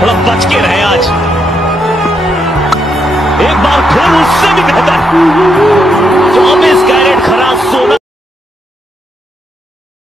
थोड़ा बच के रहे आज। एक बार फिर उससे भी बेहतर।